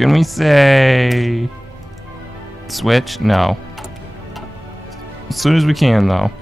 Can we say switch? No. As soon as we can, though.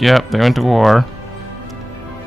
Yep, they went to war.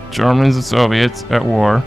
Germans and Soviets at war.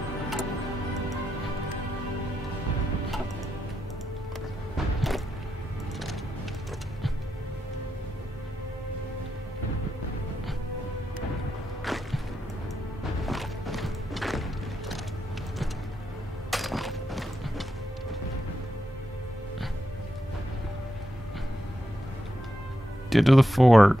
Get to the fort.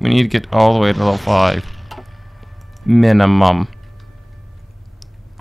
We need to get all the way to level 5. Minimum.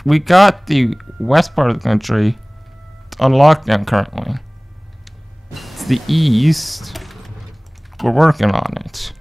We got the west part of the country on lockdown currently the east. We're working on it.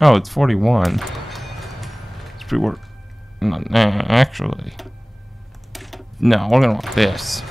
Oh, it's 41. It's pretty work. No, actually. No, we're gonna want this.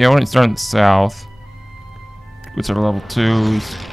Yeah, we're starting south. Go to level 2s.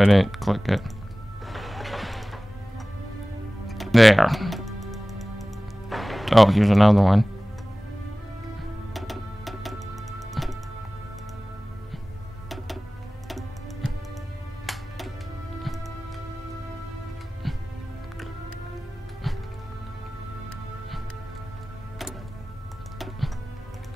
I didn't click it. There. Oh, here's another one.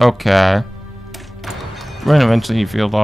Okay. We're gonna eventually field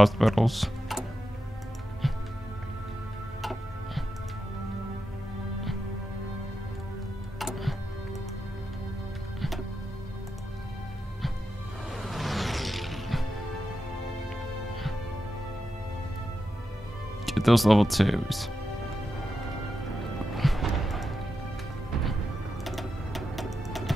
those level twos.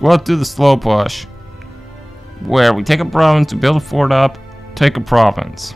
We'll do the slow push. Where we take a province, to build a fort up, take a province.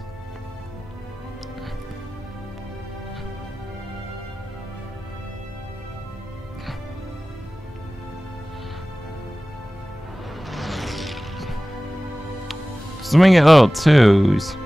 Swimming at level twos.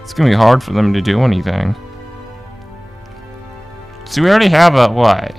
It's gonna be hard for them to do anything. So we already have a what?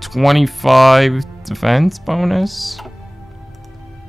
25 defense bonus?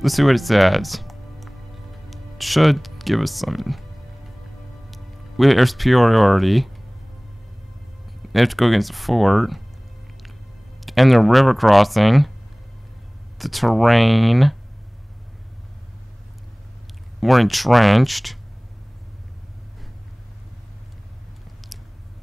Let's see what it says. Should give us some. We There's superiority. They have to go against the fort. And the river crossing. The terrain were entrenched.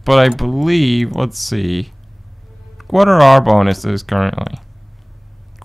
But I believe, let's see, what are our bonuses currently?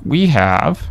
We have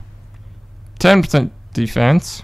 10% defense,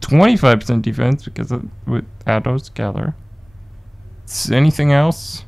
25% defense because of, with add those together. Anything else?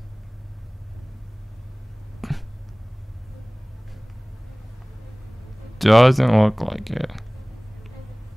Doesn't look like it.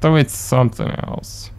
Though it's something else.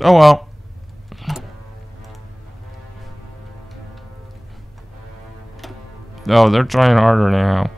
Oh well. Oh, they're trying harder now.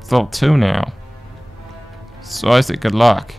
It's level 2 now. So I say good luck.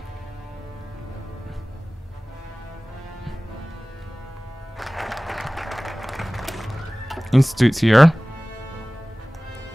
Institute's here.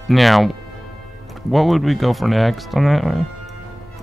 Now, what would we go for next on that way?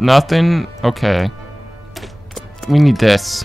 Nothing? Okay. We need this.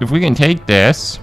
If we can take this,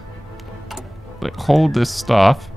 like hold this stuff.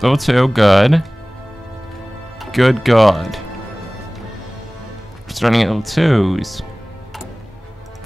Level 2, good. Good God. Starting at level 2s.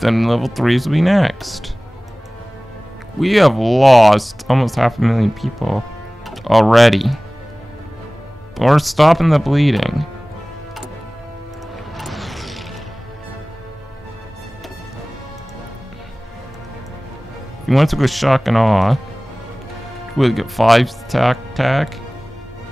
Then level 3s will be next. We have lost almost half a million people already. Or stopping the bleeding. You want to go shock and awe. We'll get five attack attack.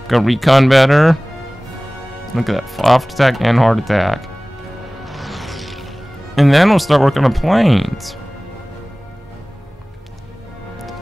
Go recon better. Look at that. Soft attack and hard attack. And then we'll start working on planes.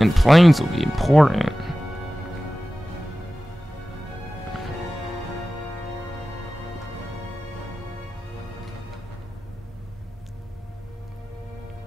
And planes will be important.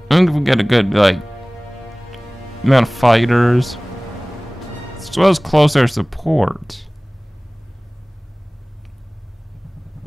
I think if we get a good, like, amount of fighters, as well as close air support,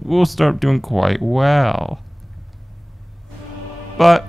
we'll start doing quite well. But,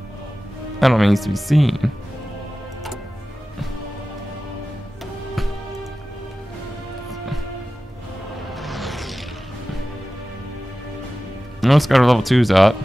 that remains to be seen. Let's got our level 2s up.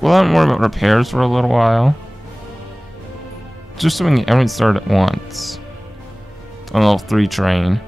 We'll have more about repairs for a little while. Just so we can everything started at once. On level 3 train.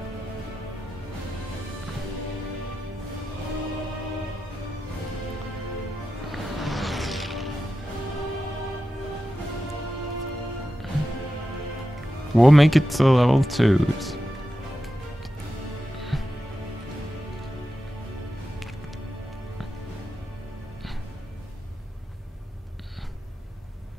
We'll make it to level 2s.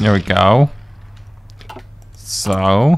There we go. So,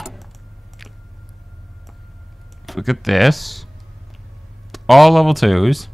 look at this. All level 2s.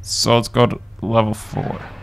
So let's go to level 4.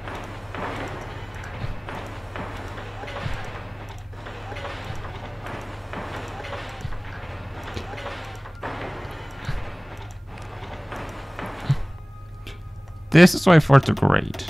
This is why forts are great.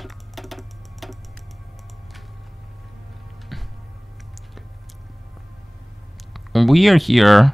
We are here.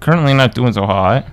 Currently not doing so hot.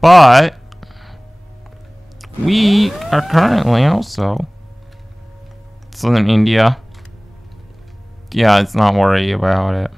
But we are currently also Southern India. Yeah, it's not worry about it.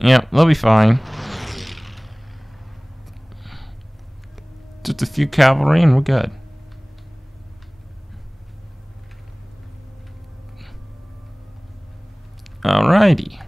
Yep, they'll be fine. Just a few cavalry and we're good. Alrighty.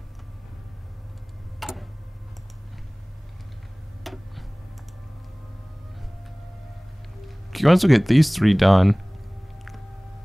You also get these three done.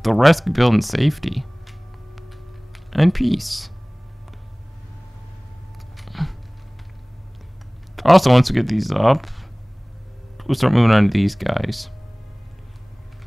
The rest can build in safety. And peace. Also, once we get these up, we'll start moving on to these guys.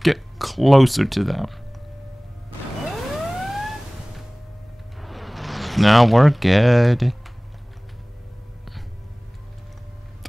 Get closer to them. Now we're good.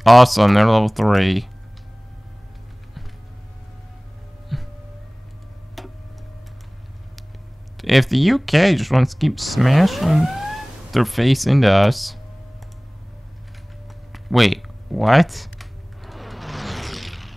Awesome, they're level 3. If the UK just wants to keep smashing their face into us. Wait, what?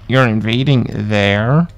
You're invading there?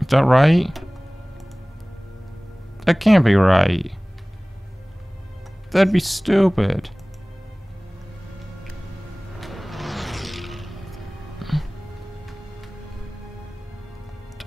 Is that right? That can't be right. That'd be stupid.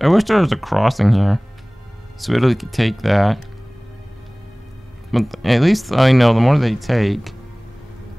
I wish there was a crossing here. So Italy could take that. But at least I know the more they take,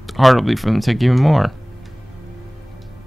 the harder it'll be for them to take even more.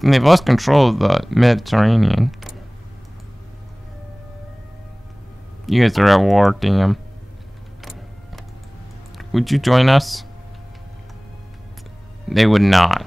They've lost control of the Mediterranean. You guys are at war, damn. Would you join us? They would not.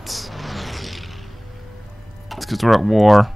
It's because we're at war.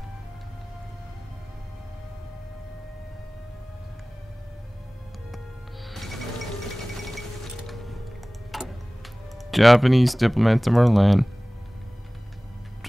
Japanese diplomat to Berlin.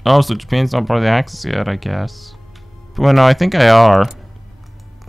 Oh, so Japan's not part of the Axis yet, I guess. Well, no, I think I are.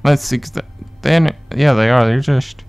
Let's see, cause then, yeah, they are. They're just.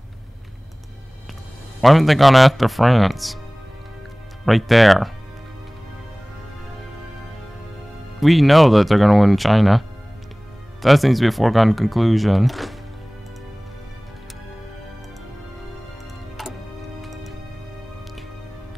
Why haven't they gone after France? Right there. We know that they're gonna win China. That seems to be a foregone conclusion.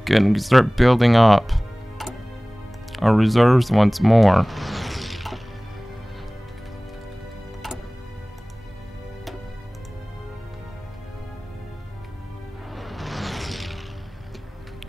Good, we can start building up our reserves once more.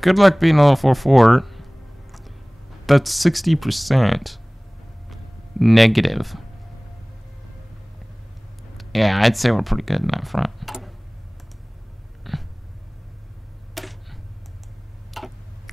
Good luck being a level 4 fort. That's 60%. Negative. Yeah, I'd say we're pretty good in that front.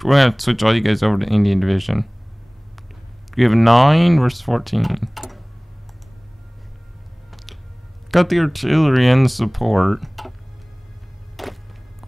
We're gonna switch all you guys over to Indian Division. We have 9 versus 14. Got the artillery and the support.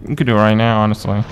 We could do it right now, honestly.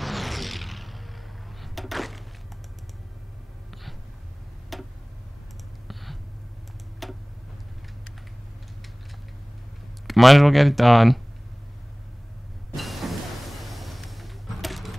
Might as well get it done.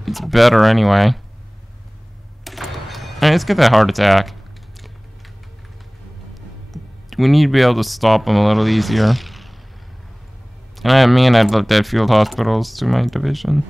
It's better anyway. Let's get that hard attack. We need to be able to stop them a little easier. And I mean I'd love add field hospitals to my division.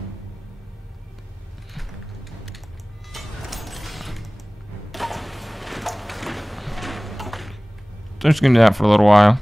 Just gonna do that for a little while.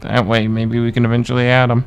That way, maybe we can eventually add them.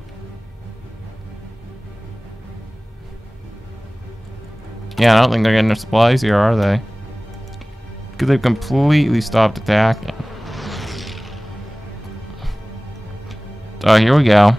Yeah, I don't think they're getting their supplies here, are they? Because they've completely stopped attacking. Oh, here we go.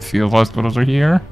Field hospitals are here.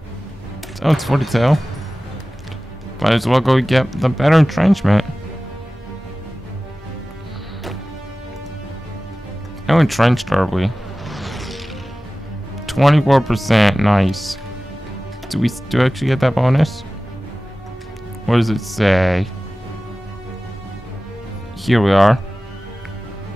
Oh, it's 42. Might as well go get the better entrenchment. How entrenched are we? 24%, nice. Do we do we actually get that bonus? What does it say? Here we are.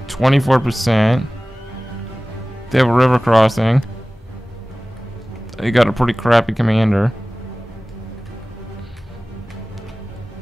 24%. They have a river crossing. They got a pretty crappy commander.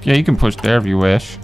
Yeah, you can push there if you wish.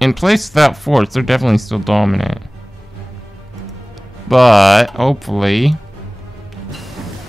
In place of that force, they're definitely still dominant. But, hopefully,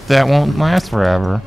that won't last forever.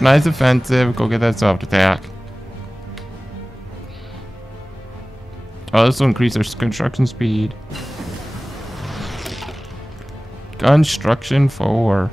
Nice offensive, go get that soft attack. Oh, this will increase our construction speed. Construction 4.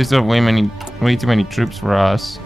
These are way many, way too many troops for us.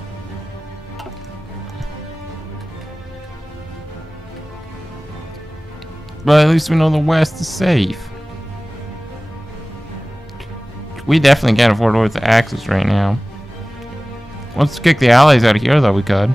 But at least we know the West is safe. We definitely can't afford with the Axis right now. Let's kick the Allies out of here, though, we could.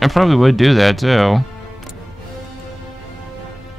I probably would do that too.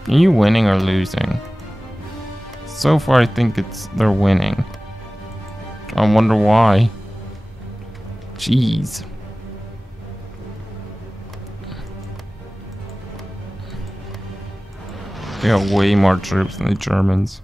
Are you winning or losing? So far, I think it's they're winning. I wonder why. Jeez. They got way more troops than the Germans.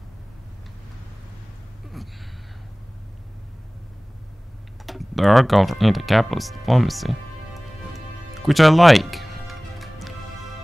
They are going for anti-capitalist diplomacy. Which I like.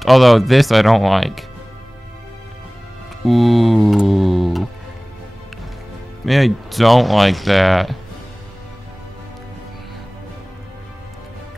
Although this I don't like. Ooh. Maybe I don't like that.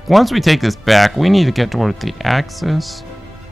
Once we take this back, we need to get toward the Axis.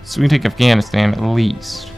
So we take Afghanistan at least.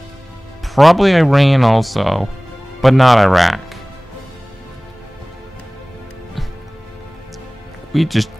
Probably Iran also, but not Iraq. We just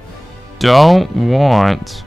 don't want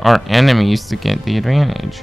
our enemies to get the advantage.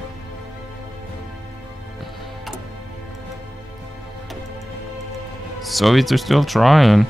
Soviets are still trying.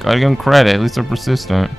Gotta give them credit, at least they're persistent.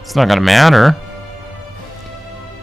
It's not gonna matter.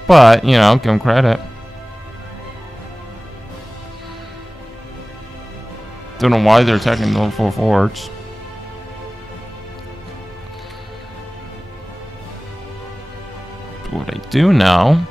But, you know, give them credit. Don't know why they're attacking the four forts. What I do know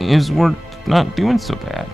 is we're not doing so bad.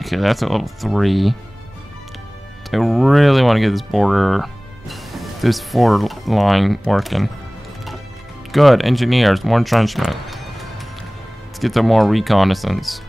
Okay, that's at level 3. I really want to get this border, this forward line working. Good, engineers, more entrenchment. Let's get them more reconnaissance.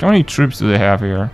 How many troops do they have here?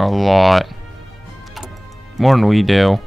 A lot. More than we do.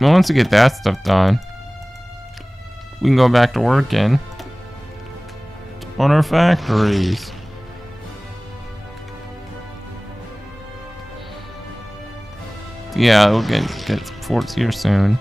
Well, once we get that stuff done, we can go back to working on our factories. Yeah, we'll get, get forts here soon.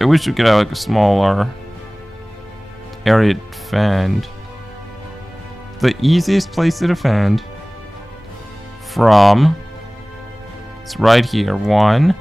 I wish we could have like a smaller area to defend. The easiest place to defend from it's right here. One,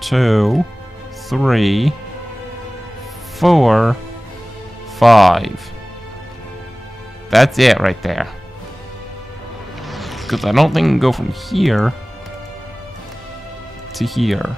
two, three, four, five. That's it right there. Because I don't think I can go from here to here.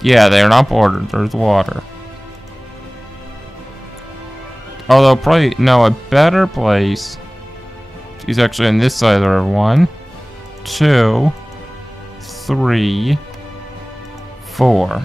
Yeah, they're not bordered. There's water. Although, probably, no, a better place is actually on this side of the river. One, two, three, four.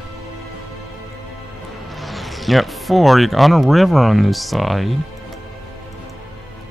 Yep, four. You're on a river on this side.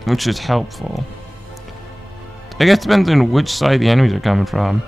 Which is helpful. I guess it depends on which side the enemies are coming from.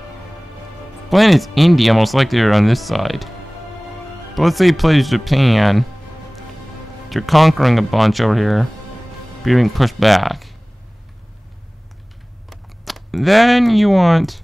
Plan is India, most likely they're on this side. But let's say he plays Japan. You're conquering a bunch over here. Being pushed back. Then you want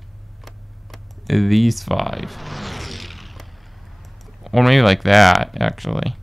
these five. Or maybe like that, actually.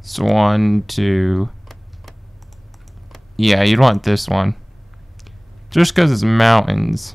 So one, two. Yeah, you'd want this one. Just because it's mountains.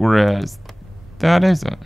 Whereas that isn't.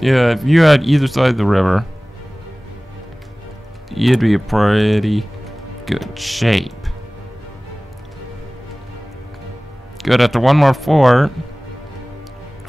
Yeah, if you had either side of the river, you'd be a pretty good shape. Good, after one more fort,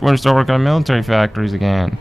we're to start working on military factories again.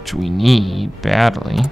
Which we need badly.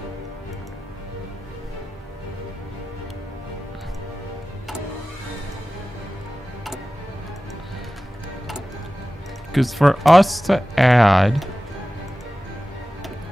Because for us to add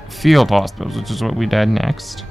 field hospitals, which is what we'd add next,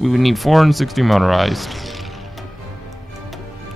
we would need 460 motorized.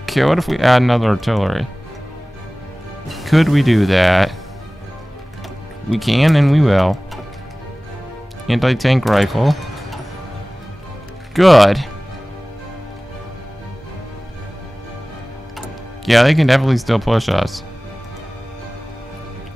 Okay, what if we add another artillery? Could we do that? We can and we will. Anti-tank rifle. Good. Yeah, they can definitely still push us.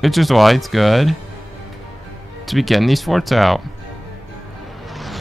Which is why it's good to be getting these forts out.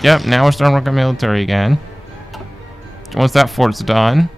Yep, now we're starting working military again. Once that fort's done,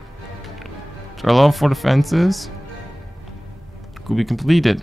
our level 4 defenses will be completed.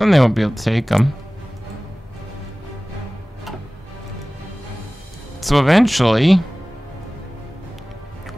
And they won't be able to take them. So eventually,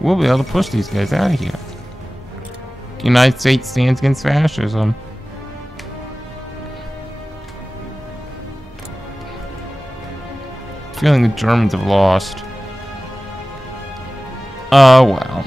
we'll be able to push these guys out of here. United States stands against fascism. Feeling the Germans have lost. Oh, well.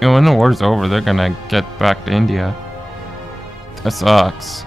When the war's over, they're gonna get back to India. That sucks.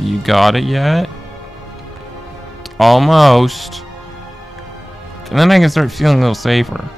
You got it yet? Almost. And then I can start feeling a little safer.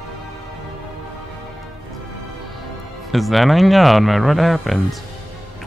Because then I know no matter what happens,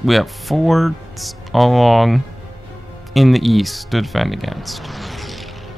we have forts along in the east to defend against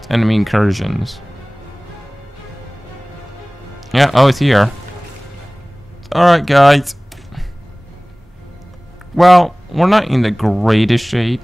enemy incursions. Yeah, oh, it's here. Alright, guys. Well, we're not in the greatest shape.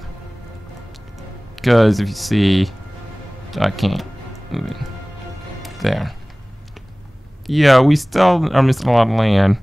Because if you see, I can't. There. Yeah, we still are missing a lot of land.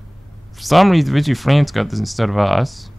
For some reason, Vichy France got this instead of us.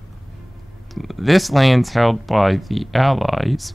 This land's held by the Allies.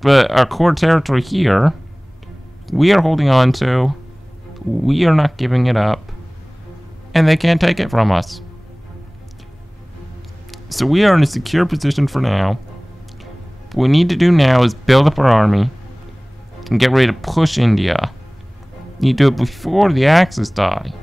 But our core territory here, we are holding on to. We are not giving it up. And they can't take it from us. So we are in a secure position for now. What we need to do now is build up our army and get ready to push India. Need to do it before the Axis die.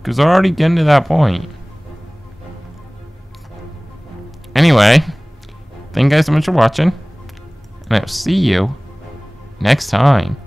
Because they're already getting to that point. Anyway, thank you guys so much for watching. And I'll see you next time.